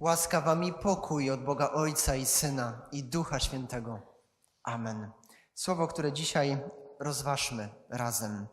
Łaska wam i pokój od Boga Ojca i Syna i Ducha Świętego. Amen. Słowo, które dzisiaj rozważmy razem,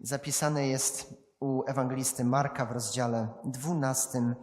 zapisane jest u ewangelisty Marka w rozdziale 12,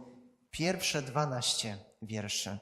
pierwsze 12 wierszy.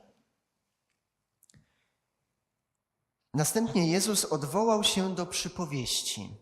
Następnie Jezus odwołał się do przypowieści.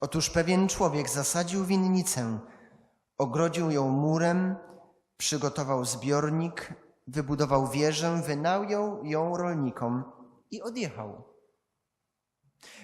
Otóż pewien człowiek zasadził winnicę, ogrodził ją murem, przygotował zbiornik, wybudował wieżę, wynajął ją rolnikom i odjechał.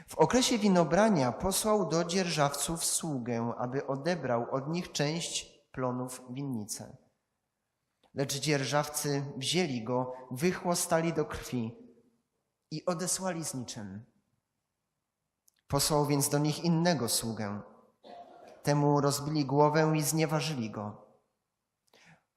W okresie winobrania posłał do dzierżawców sługę, aby odebrał od nich część plonów winnicy. Lecz dzierżawcy wzięli go, wychłostali do krwi i odesłali z niczym. Posłał więc do nich innego sługę. Temu rozbili głowę i znieważyli go.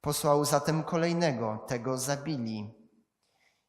Posłał zatem kolejnego, tego zabili.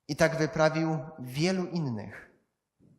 I tak wyprawił wielu innych.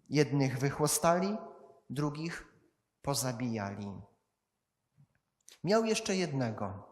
Jednych wychłostali, drugich pozabijali. Miał jeszcze jednego,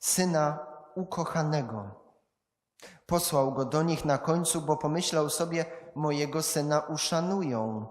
syna ukochanego. Posłał go do nich na końcu, bo pomyślał sobie, mojego syna uszanują.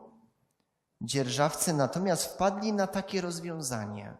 Dzierżawcy natomiast wpadli na takie rozwiązanie.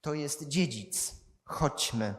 To jest dziedzic. Chodźmy,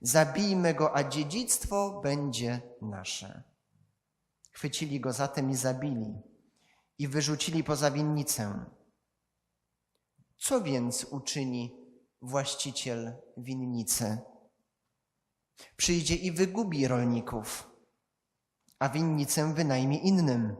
zabijmy go, a dziedzictwo będzie nasze. Chwycili go zatem i zabili i wyrzucili poza winnicę. Co więc uczyni właściciel winnicy? Przyjdzie i wygubi rolników, a winnicę wynajmie innym.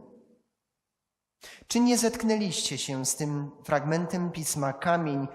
Czy nie zetknęliście się z tym fragmentem pisma kamień,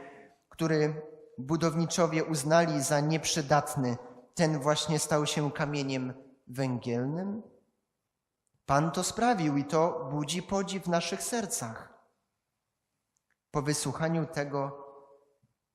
który budowniczowie uznali za nieprzydatny, ten właśnie stał się kamieniem węgielnym? Pan to sprawił i to budzi podziw w naszych sercach. Po wysłuchaniu tego,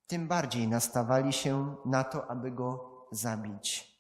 tym bardziej nastawali się na to, aby go zabić.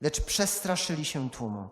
Lecz przestraszyli się tłumu.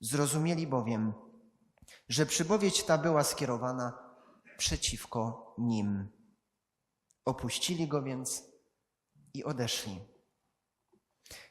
Zrozumieli bowiem, że przypowiedź ta była skierowana przeciwko nim. Opuścili go więc i odeszli.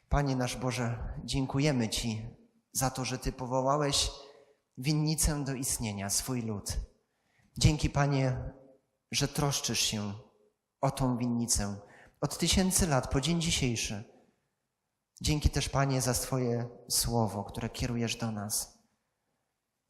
Panie nasz Boże, dziękujemy Ci za to, że Ty powołałeś winnicę do istnienia, swój lud. Dzięki Panie, że troszczysz się o tą winnicę od tysięcy lat po dzień dzisiejszy. Dzięki też Panie za Twoje słowo, które kierujesz do nas,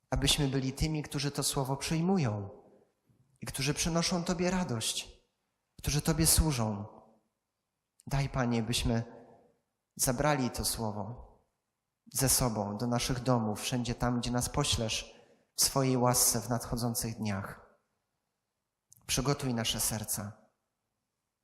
abyśmy byli tymi, którzy to słowo przyjmują i którzy przynoszą Tobie radość którzy Tobie służą. Daj, Panie, byśmy zabrali to słowo ze sobą do naszych domów, wszędzie tam, gdzie nas poślesz w swojej łasce w nadchodzących dniach. Przygotuj nasze serca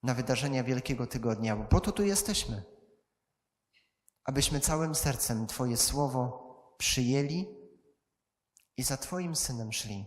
na wydarzenia Wielkiego Tygodnia, bo po to tu jesteśmy, abyśmy całym sercem Twoje słowo przyjęli i za Twoim Synem szli.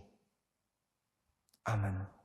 Amen.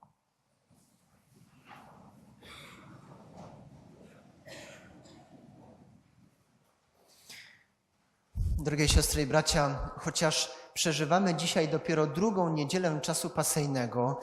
Drogie siostry i bracia, chociaż przeżywamy dzisiaj dopiero drugą niedzielę czasu pasyjnego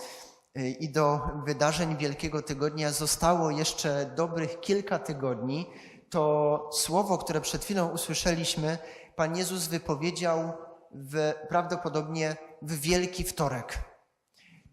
y, i do wydarzeń Wielkiego Tygodnia zostało jeszcze dobrych kilka tygodni, to słowo, które przed chwilą usłyszeliśmy, Pan Jezus wypowiedział w, prawdopodobnie w Wielki Wtorek,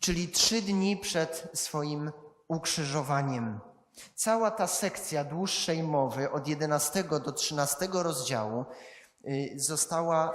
czyli trzy dni przed swoim ukrzyżowaniem. Cała ta sekcja dłuższej mowy od 11 do 13 rozdziału została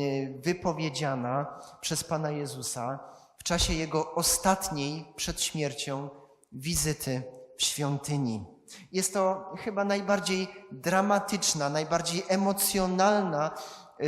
y, wypowiedziana przez Pana Jezusa w czasie Jego ostatniej przed śmiercią wizyty w świątyni. Jest to chyba najbardziej dramatyczna, najbardziej emocjonalna y,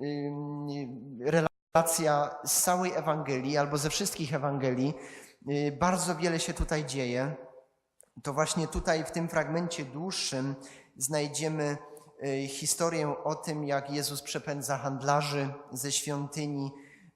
y, relacja z całej Ewangelii albo ze wszystkich Ewangelii. Y, Bardzo wiele się tutaj dzieje. To właśnie tutaj w tym fragmencie dłuższym znajdziemy y, historię o tym, jak Jezus przepędza handlarzy ze świątyni,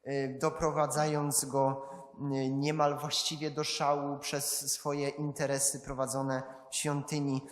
y, doprowadzając go y, niemal właściwie do szału przez swoje interesy prowadzone w świątyni.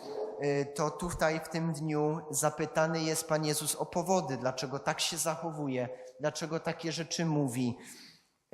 Y, To tutaj w tym dniu zapytany jest Pan Jezus o powody, dlaczego tak się zachowuje, dlaczego takie rzeczy mówi.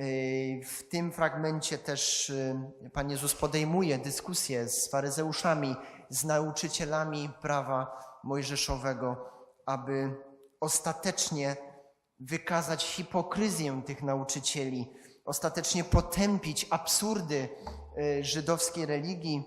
Y, W tym fragmencie też y, Pan Jezus podejmuje dyskusję z faryzeuszami, z nauczycielami prawa mojżeszowego, aby ostatecznie wykazać hipokryzję tych nauczycieli, ostatecznie potępić absurdy y, żydowskiej religii,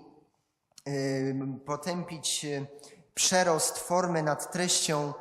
y, potępić y, przerost formy nad treścią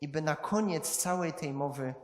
i by na koniec całej tej mowy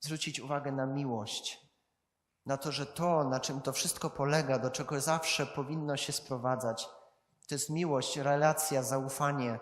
zwrócić uwagę na miłość, na to, że to, na czym to wszystko polega, do czego zawsze powinno się sprowadzać, to jest miłość, relacja, zaufanie,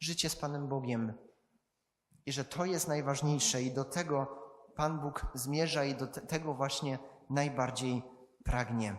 życie z Panem Bogiem. I że to jest najważniejsze i do tego Pan Bóg zmierza i do te- tego właśnie najbardziej pragnie.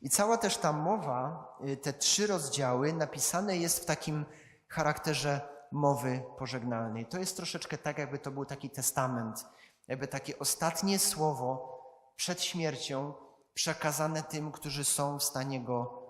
I cała też ta mowa, y, te trzy rozdziały, napisane jest w takim charakterze mowy pożegnalnej. To jest troszeczkę tak, jakby to był taki testament, jakby takie ostatnie słowo przed śmiercią przekazane tym, którzy są w stanie go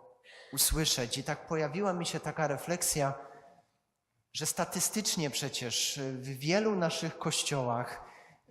usłyszeć. I tak pojawiła mi się taka refleksja, że statystycznie przecież w wielu naszych kościołach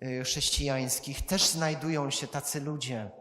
y, chrześcijańskich też znajdują się tacy ludzie,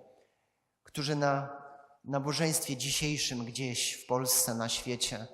którzy na nabożeństwie dzisiejszym gdzieś w Polsce, na świecie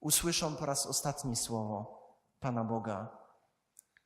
usłyszą po raz ostatni słowo Pana Boga,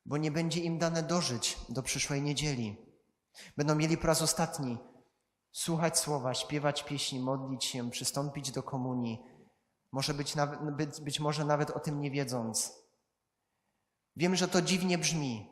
bo nie będzie im dane dożyć do przyszłej niedzieli. Będą mieli po raz ostatni słuchać słowa, śpiewać pieśni, modlić się, przystąpić do komunii, może być, nawet, być, być może nawet o tym nie wiedząc. Wiem, że to dziwnie brzmi,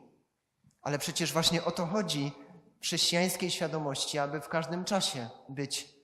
ale przecież właśnie o to chodzi w chrześcijańskiej świadomości, aby w każdym czasie być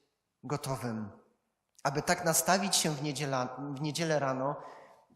gotowym, aby tak nastawić się w, niedziela, w niedzielę rano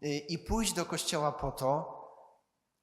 y, i pójść do kościoła po to,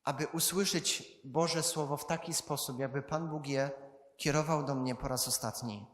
aby usłyszeć Boże Słowo w taki sposób, jakby Pan Bóg je kierował do mnie po raz ostatni.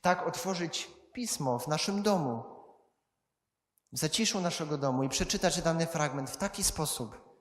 Tak otworzyć pismo w naszym domu, w zaciszu naszego domu i przeczytać dany fragment w taki sposób,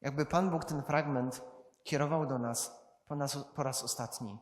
jakby Pan Bóg ten fragment kierował do nas po, nas, po raz ostatni.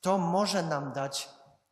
To może nam dać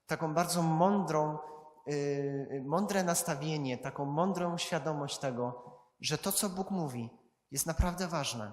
taką bardzo mądrą, yy, mądre nastawienie, taką mądrą świadomość tego, że to, co Bóg mówi, jest naprawdę ważne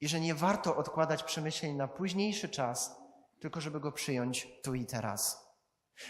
i że nie warto odkładać przemyśleń na późniejszy czas, tylko żeby go przyjąć tu i teraz.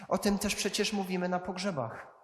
O tym też przecież mówimy na pogrzebach.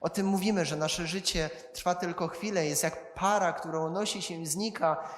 O tym mówimy, że nasze życie trwa tylko chwilę, jest jak para, którą nosi się i znika,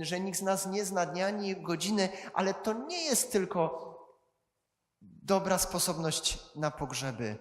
że nikt z nas nie zna dnia ani godziny, ale to nie jest tylko dobra sposobność na pogrzeby,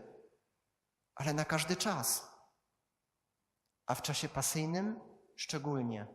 ale na każdy czas. A w czasie pasyjnym szczególnie.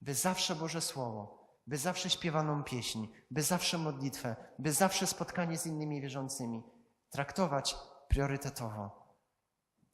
By zawsze Boże Słowo, by zawsze śpiewaną pieśń, by zawsze modlitwę, by zawsze spotkanie z innymi wierzącymi traktować priorytetowo,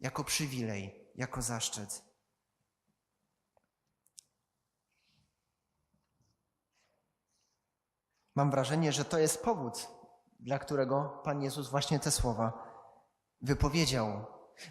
jako przywilej, jako zaszczyt. Mam wrażenie, że to jest powód, dla którego Pan Jezus właśnie te słowa wypowiedział.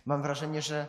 Mam wrażenie, że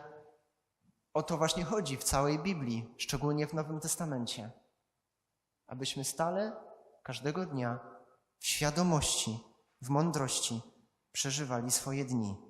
o to właśnie chodzi w całej Biblii, szczególnie w Nowym Testamencie. Abyśmy stale, każdego dnia, w świadomości, w mądrości przeżywali swoje dni.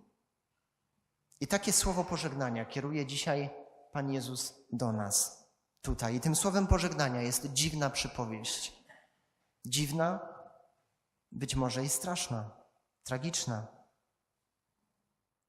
I takie słowo pożegnania kieruje dzisiaj Pan Jezus do nas, tutaj. I tym słowem pożegnania jest dziwna przypowieść. Dziwna, być może i straszna, tragiczna.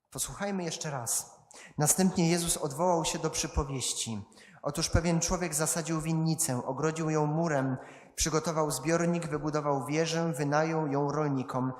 Posłuchajmy jeszcze raz. Następnie Jezus odwołał się do przypowieści. Otóż pewien człowiek zasadził winnicę, ogrodził ją murem, przygotował zbiornik, wybudował wieżę, wynajął ją rolnikom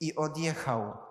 i odjechał.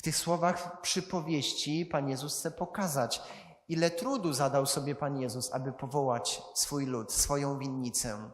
W tych słowach przypowieści Pan Jezus chce pokazać, ile trudu zadał sobie Pan Jezus, aby powołać swój lud, swoją winnicę.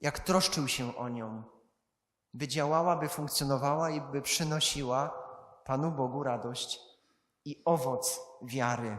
Jak troszczył się o nią, by działała, by funkcjonowała i by przynosiła Panu Bogu radość i owoc wiary.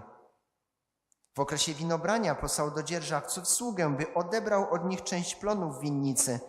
W okresie winobrania posłał do dzierżawców sługę, by odebrał od nich część plonów winnicy.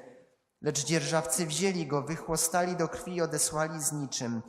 Lecz dzierżawcy wzięli go, wychłostali do krwi i odesłali z niczym.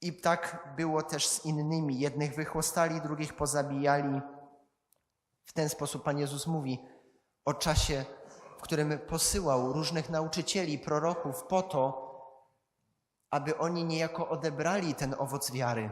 I tak było też z innymi. Jednych wychłostali, drugich pozabijali. W ten sposób Pan Jezus mówi o czasie, w którym posyłał różnych nauczycieli, proroków po to, aby oni niejako odebrali ten owoc wiary.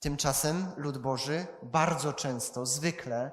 Tymczasem lud Boży bardzo często, zwykle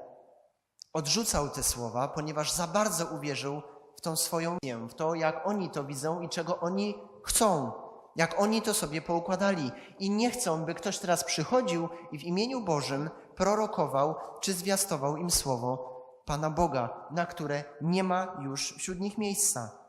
odrzucał te słowa, ponieważ za bardzo uwierzył w tą swoją w to, jak oni to widzą i czego oni chcą, jak oni to sobie poukładali. I nie chcą, by ktoś teraz przychodził i w imieniu Bożym prorokował czy zwiastował im słowo Pana Boga, na które nie ma już wśród nich miejsca.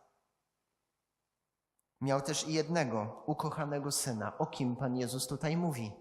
Miał też i jednego ukochanego syna, o kim Pan Jezus tutaj mówi.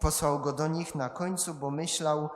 Posłał go do nich na końcu, bo myślał,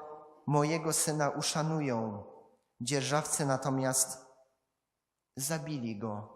mojego syna uszanują. Dzierżawcy natomiast zabili go.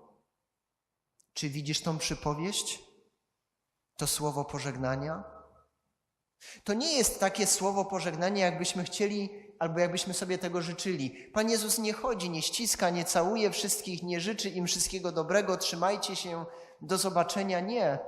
Czy widzisz tą przypowieść? To słowo pożegnania? To nie jest takie słowo pożegnania, jakbyśmy chcieli, albo jakbyśmy sobie tego życzyli. Pan Jezus nie chodzi, nie ściska, nie całuje wszystkich, nie życzy im wszystkiego dobrego, trzymajcie się, do zobaczenia. Nie.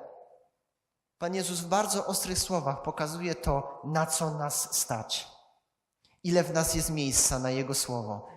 Pan Jezus w bardzo ostrych słowach pokazuje to, na co nas stać. Ile w nas jest miejsca na Jego słowo,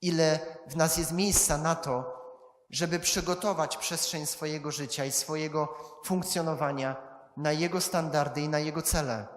ile w nas jest miejsca na to, żeby przygotować przestrzeń swojego życia i swojego funkcjonowania na Jego standardy i na Jego cele.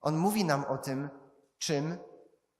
On mówi nam o tym, czym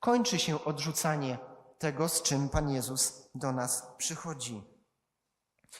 kończy się odrzucanie tego, z czym Pan Jezus do nas przychodzi.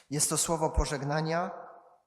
Jest to słowo pożegnania,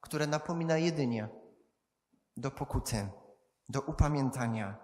które napomina jedynie do pokuty, do upamiętania.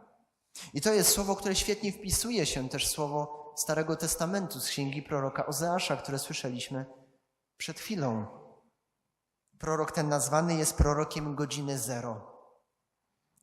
I to jest słowo, które świetnie wpisuje się też w słowo Starego Testamentu z księgi proroka Ozeasza, które słyszeliśmy przed chwilą. Prorok ten nazwany jest prorokiem godziny zero.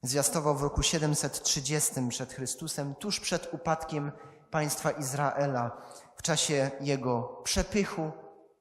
Zwiastował w roku 730 przed Chrystusem, tuż przed upadkiem państwa Izraela, w czasie jego przepychu,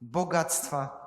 bogactwa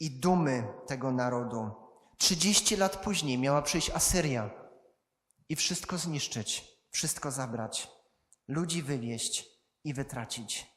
i dumy tego narodu. 30 lat później miała przyjść Asyria i wszystko zniszczyć, wszystko zabrać, ludzi wywieźć i wytracić.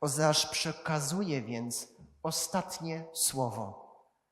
Ozeasz przekazuje więc ostatnie słowo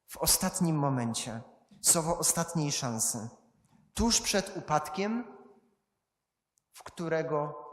w ostatnim momencie, słowo ostatniej szansy, tuż przed upadkiem, w którego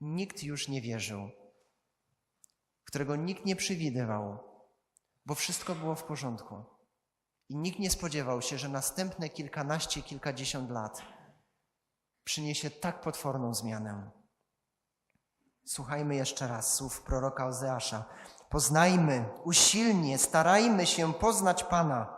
nikt już nie wierzył, którego nikt nie przewidywał, bo wszystko było w porządku. I nikt nie spodziewał się, że następne kilkanaście, kilkadziesiąt lat przyniesie tak potworną zmianę. Słuchajmy jeszcze raz słów proroka Ozeasza. Poznajmy, usilnie, starajmy się poznać Pana.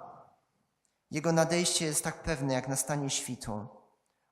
Jego nadejście jest tak pewne, jak nastanie świtu.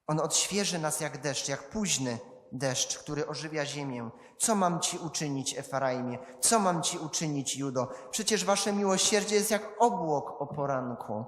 On odświeży nas jak deszcz, jak późny deszcz, który ożywia ziemię. Co mam ci uczynić, Efraimie? Co mam ci uczynić, Judo? Przecież wasze miłosierdzie jest jak obłok o poranku,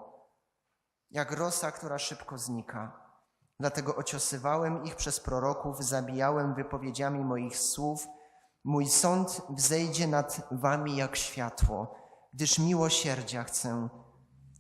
jak rosa, która szybko znika. Dlatego ociosywałem ich przez proroków, zabijałem wypowiedziami moich słów. Mój sąd wzejdzie nad wami jak światło, gdyż miłosierdzia chcę,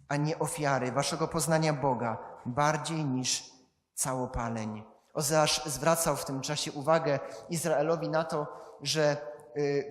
a nie ofiary waszego poznania Boga, bardziej niż całopaleń. Ozeasz zwracał w tym czasie uwagę Izraelowi na to, że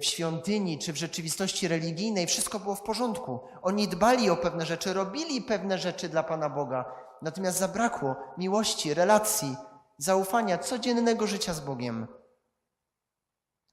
w świątyni czy w rzeczywistości religijnej wszystko było w porządku. Oni dbali o pewne rzeczy, robili pewne rzeczy dla Pana Boga, natomiast zabrakło miłości, relacji, zaufania, codziennego życia z Bogiem.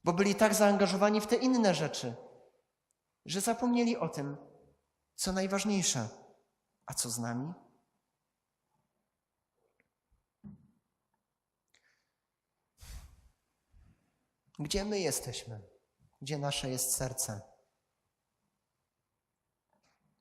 Bo byli tak zaangażowani w te inne rzeczy, że zapomnieli o tym, co najważniejsze. A co z nami? Gdzie my jesteśmy? Gdzie nasze jest serce?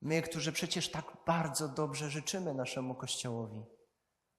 My, którzy przecież tak bardzo dobrze życzymy naszemu Kościołowi,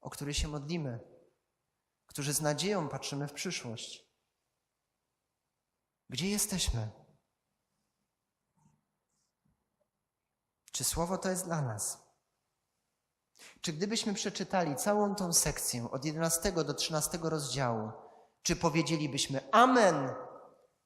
o który się modlimy, którzy z nadzieją patrzymy w przyszłość. Gdzie jesteśmy? Czy słowo to jest dla nas? Czy gdybyśmy przeczytali całą tą sekcję od 11 do 13 rozdziału, czy powiedzielibyśmy Amen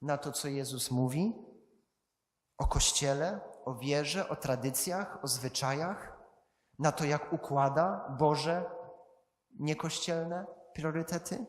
na to, co Jezus mówi o Kościele, o wierze, o tradycjach, o zwyczajach, na to, jak układa Boże niekościelne priorytety?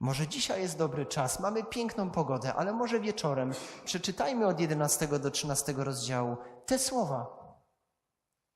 Może dzisiaj jest dobry czas, mamy piękną pogodę, ale może wieczorem przeczytajmy od 11 do 13 rozdziału te słowa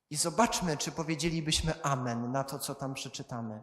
i zobaczmy, czy powiedzielibyśmy Amen na to, co tam przeczytamy.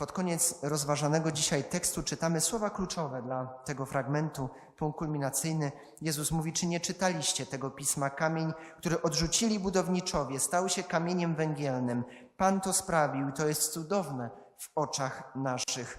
Pod koniec rozważanego dzisiaj tekstu czytamy słowa kluczowe dla tego fragmentu, punkt kulminacyjny. Jezus mówi, czy nie czytaliście tego pisma? Kamień, który odrzucili budowniczowie, stał się kamieniem węgielnym. Pan to sprawił i to jest cudowne w oczach naszych.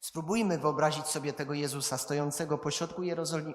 Spróbujmy wyobrazić sobie tego Jezusa stojącego pośrodku, Jerozoli-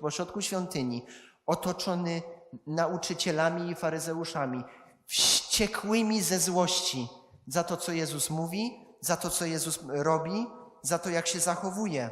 pośrodku świątyni, otoczony nauczycielami i faryzeuszami, wściekłymi ze złości za to, co Jezus mówi, za to, co Jezus robi, za to, jak się zachowuje.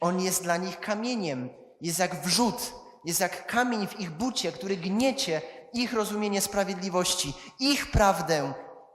On jest dla nich kamieniem, jest jak wrzód, jest jak kamień w ich bucie, który gniecie ich rozumienie sprawiedliwości, ich prawdę,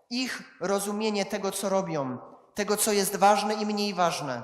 ich rozumienie tego, co robią, tego, co jest ważne i mniej ważne.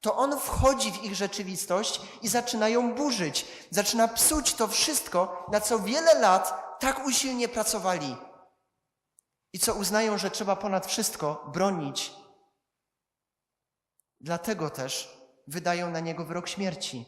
To on wchodzi w ich rzeczywistość i zaczyna ją burzyć, zaczyna psuć to wszystko, na co wiele lat tak usilnie pracowali i co uznają, że trzeba ponad wszystko bronić. Dlatego też wydają na niego wyrok śmierci.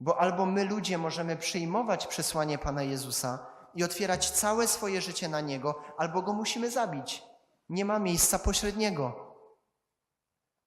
Bo albo my ludzie możemy przyjmować przesłanie Pana Jezusa i otwierać całe swoje życie na niego, albo go musimy zabić. Nie ma miejsca pośredniego.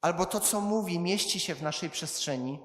Albo to, co mówi, mieści się w naszej przestrzeni,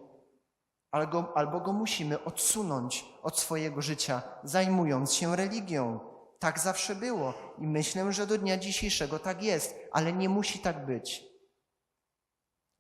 albo, albo go musimy odsunąć od swojego życia, zajmując się religią. Tak zawsze było i myślę, że do dnia dzisiejszego tak jest, ale nie musi tak być.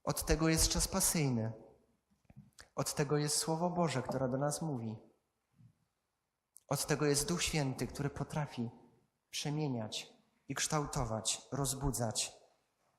Od tego jest czas pasyjny. Od tego jest Słowo Boże, które do nas mówi. Od tego jest Duch Święty, który potrafi przemieniać i kształtować, rozbudzać.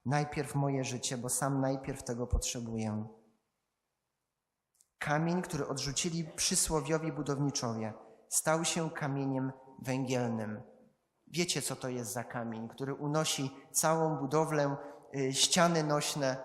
Najpierw moje życie, bo sam najpierw tego potrzebuję. Kamień, który odrzucili przysłowiowi budowniczowie, stał się kamieniem węgielnym. Wiecie, co to jest za kamień, który unosi całą budowlę, y, ściany nośne.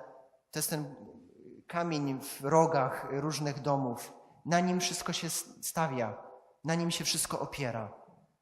To jest ten kamień w rogach różnych domów. Na nim wszystko się stawia, na nim się wszystko opiera.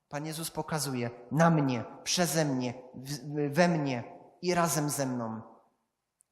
Pan Jezus pokazuje na mnie, przeze mnie, we mnie i razem ze mną.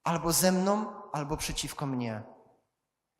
Albo ze mną, albo przeciwko mnie.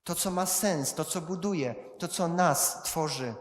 To, co ma sens, to, co buduje, to, co nas tworzy,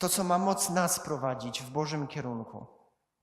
to, co ma moc nas prowadzić w Bożym kierunku,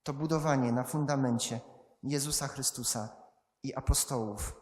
to budowanie na fundamencie Jezusa Chrystusa i apostołów.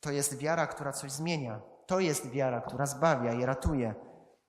To jest wiara, która coś zmienia. To jest wiara, która zbawia i ratuje.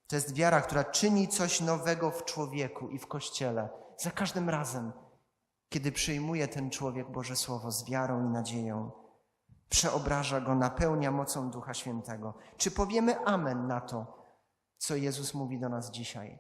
To jest wiara, która czyni coś nowego w człowieku i w kościele. Za każdym razem, kiedy przyjmuje ten człowiek Boże Słowo z wiarą i nadzieją, przeobraża go, napełnia mocą Ducha Świętego. Czy powiemy Amen na to, co Jezus mówi do nas dzisiaj?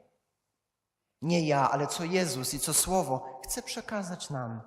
Nie ja, ale co Jezus i co Słowo chce przekazać nam.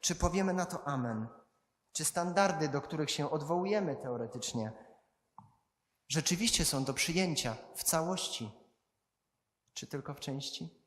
Czy powiemy na to Amen? Czy standardy, do których się odwołujemy teoretycznie, rzeczywiście są do przyjęcia w całości, czy tylko w części?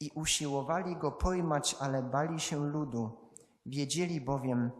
I usiłowali go pojmać, ale bali się ludu. Wiedzieli bowiem,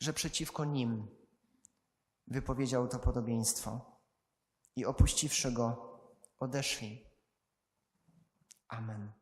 że przeciwko nim wypowiedział to podobieństwo. I opuściwszy go, odeszli. Amen.